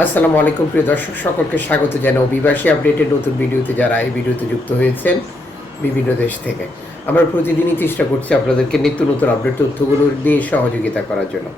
আসসালামু আলাইকুম, প্রিয় দর্শক, সকলকে স্বাগত জানাই অভিবাসী আপডেটের নতুন ভিডিওতে যারা এই ভিডিওতে যুক্ত হয়েছেন বিভিন্ন দেশ থেকে। আমরা প্রতিদিনই চেষ্টা করছি আপনাদেরকে নিত্য নতুন আপডেট তথ্যগুলো দিয়ে সহযোগিতা করার জন্য।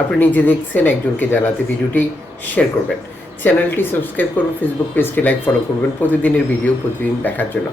আপনি নিজে দেখছেন, একজনকে জানাতে ভিডিওটি শেয়ার করবেন। চ্যানেলটি সাবস্ক্রাইব করবেন ফেসবুক পেজটি লাইক ফলো করবেন। প্রতিদিনের ভিডিও প্রতিদিন দেখার জন্য।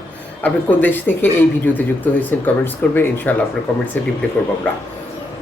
আপনি কোন দেশ থেকে এই ভিডিওতে যুক্ত হয়েছেন কমেন্টস করবেন, ইনশাআল্লাহ আপনার কমেন্টসে রিপ্লাই করব আমরা।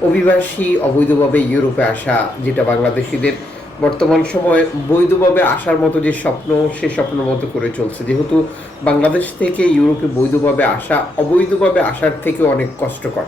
অভিবাসী অবৈধভাবে ইউরোপে আসা, যেটা বাংলাদেশিদের বর্তমান সময়ে বৈধভাবে আসার মতো যে স্বপ্ন, সে স্বপ্নের মতো করে চলছে। যেহেতু বাংলাদেশ থেকে ইউরোপে বৈধভাবে আসা, অবৈধভাবে আসার থেকে অনেক কষ্টকর।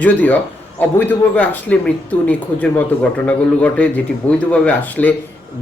যদিও অবৈধভাবে আসলে মৃত্যু নিখোঁজের মতো ঘটনাগুলো ঘটে, যেটি বৈধভাবে আসলে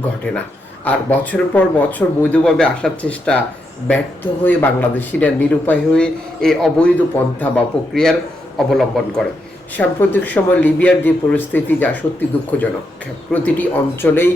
ঘটে না। আর বছরের পর বছর বৈধভাবে আসার চেষ্টা ব্যর্থ হয়ে বাংলাদেশিরা নিরুপায় হয়ে এই অবৈধ পন্থা বা প্রক্রিয়ার অবলম্বন করে। সাম্প্রতিক সময় লিবিয়ার যে পরিস্থিতি, যা সত্যি দুঃখজনক। প্রতিটি অঞ্চলেই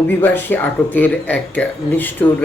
অভিবাসী আটকের এক নিষ্ঠুর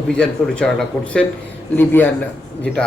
অভিযান পরিচালনা করছেন লিবিয়ান যেটা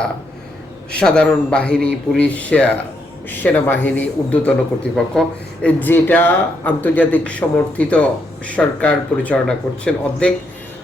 সাধারণ বাহিনী, পুলিশ, সেনাবাহিনী, ঊর্ধ্বতন কর্তৃপক্ষ, যেটা আন্তর্জাতিক সমর্থিত সরকার পরিচালনা করছেন অর্ধেক।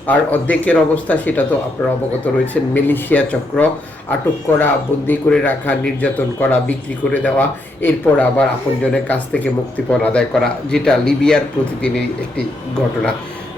আর অর্ধেকের অবস্থা সেটা তো আপনারা অবগত রয়েছেন। মেলিশিয়া চক্র আটক করা, বন্দি করে রাখা, নির্যাতন করা, বিক্রি করে দেওয়া, এরপর আবার আপনজনের কাছ থেকে মুক্তিপণ আদায় করা, যেটা লিবিয়ার প্রতিদিনের একটি ঘটনা,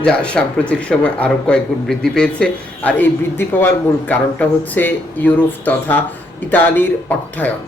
যা সাম্প্রতিক সময় আরও কয়েক গুণ বৃদ্ধি পেয়েছে। আর এই বৃদ্ধি পাওয়ার মূল কারণটা হচ্ছে ইউরোপ তথা ইতালির অর্থায়ন।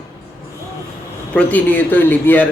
প্রতিনিয়তই লিবিয়ার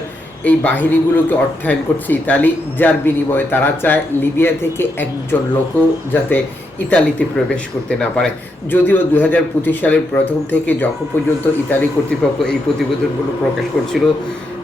এই বাহিনীগুলোকে অর্থায়ন করছে ইতালি, যার বিনিময়ে তারা চায় লিবিয়া থেকে একজন লোকও যাতে ইতালিতে প্রবেশ করতে না পারে। যদিও দু হাজার পঁচিশ সালের প্রথম থেকে যখন পর্যন্ত ইতালি কর্তৃপক্ষ এই প্রতিবেদনগুলো প্রকাশ করছিল,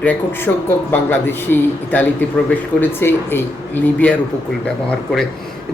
রেকর্ড সংখ্যক বাংলাদেশি ইতালিতে প্রবেশ করেছে এই লিবিয়ার উপকূল ব্যবহার করে,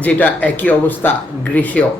যেটা একই অবস্থা গ্রীষেও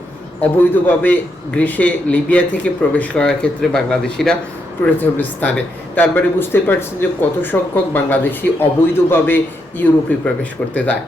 অবৈধভাবে গ্রীষে লিবিয়া থেকে প্রবেশ করার ক্ষেত্রে বাংলাদেশিরা প্রথম স্থানে। তার মানে বুঝতে পারছেন যে কত সংখ্যক বাংলাদেশি অবৈধভাবে ইউরোপে প্রবেশ করতে যায়।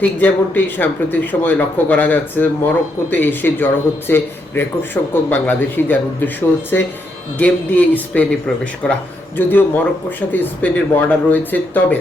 ঠিক যেমনটি সাম্প্রতিক সময় লক্ষ্য করা যাচ্ছে, মরক্কোতে এসে জড়ো হচ্ছে রেকর্ড সংখ্যক বাংলাদেশি, যার উদ্দেশ্য হচ্ছে গেম দিয়ে স্পেনে প্রবেশ করা। যদিও মরক্কোর সাথে স্পেনের বর্ডার রয়েছে, তবে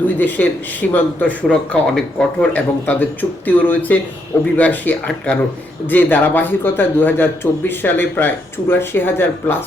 দুই দেশের সীমান্ত সুরক্ষা অনেক কঠোর এবং তাদের চুক্তিও রয়েছে অভিবাসী আটকানোর। যে ধারাবাহিকতা দু হাজার চব্বিশ সালে প্রায় চুরাশি হাজার প্লাস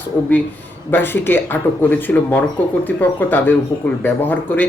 অভিবাসীকে আটক করেছিল মরক্কো কর্তৃপক্ষ তাদের উপকূল ব্যবহার করে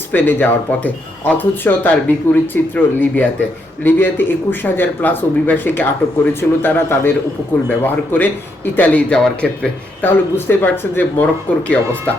স্পেনে যাওয়ার পথে, অথচ তার বিপরীত চিত্র লিবিয়াতে। লিবিয়াতে একুশ হাজার প্লাস অভিবাসীকে আটক করেছিল তারা তাদের উপকূল ব্যবহার করে ইতালি যাওয়ার ক্ষেত্রে। তাহলে বুঝতে পারছেন যে মরক্কোর কি অবস্থা।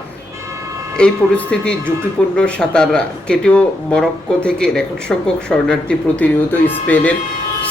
এই পরিস্থিতি ঝুঁকিপূর্ণ, সাঁতার কেটেও মরক্কো থেকে রেকর্ড সংখ্যক শরণার্থী প্রতিনিয়ত স্পেনের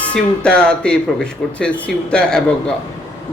সিউতাতে প্রবেশ করছে। সিউতা এবং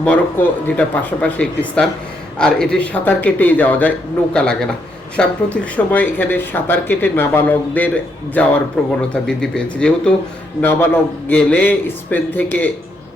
মরক্কো যেটা পাশাপাশি একটি স্থান আর এটি সাঁতার কেটেই যাওয়া যায়, নৌকা লাগে না। সাম্প্রতিক সময় এখানে সাঁতার কেটে নাবালকদের যাওয়ার প্রবণতা বৃদ্ধি পেয়েছে। যেহেতু নাবালক গেলে স্পেন থেকে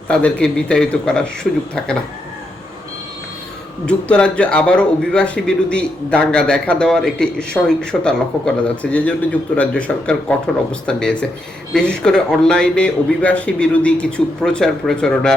তাদেরকে বিতাড়িত করার সুযোগ থাকে না। যুক্তরাজ্য আবারও অভিবাসী বিরোধী দাঙ্গা দেখা দেওয়ার একটি সহিংসতা লক্ষ্য করা যাচ্ছে, যে জন্য যুক্তরাজ্য সরকার কঠোর অবস্থান নিয়েছে। বিশেষ করে অনলাইনে অভিবাসী বিরোধী কিছু প্রচার প্রচারণা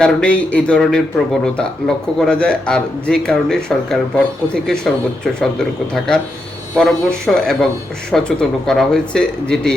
কারণেই এই ধরনের প্রবণতা লক্ষ্য করা যায় আর যে কারণে সরকারের পক্ষ থেকে সর্বোচ্চ সতর্ক থাকার পরামর্শ এবং সচেতন করা হয়েছে যেটি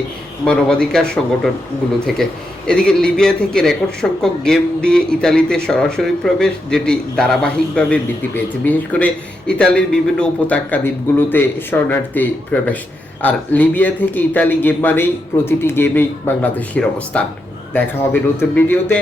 মানবাধিকার সংগঠনগুলো থেকে। এদিকে লিবিয়া থেকে রেকর্ড সংখ্যক গেম দিয়ে ইতালিতে সরাসরি প্রবেশ, যেটি ধারাবাহিকভাবে বৃদ্ধি পেয়েছে। বিশেষ করে ইতালির বিভিন্ন উপত্যকা দ্বীপগুলোতে শরণার্থী প্রবেশ। আর লিবিয়া থেকে ইতালি গেম মানেই প্রতিটি গেমেই বাংলাদেশের অবস্থান। দেখা হবে নতুন ভিডিওতে।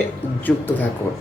যুক্ত থাকুন।